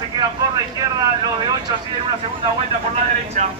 se quedan por la izquierda, los de 8 siguen una segunda vuelta por la derecha.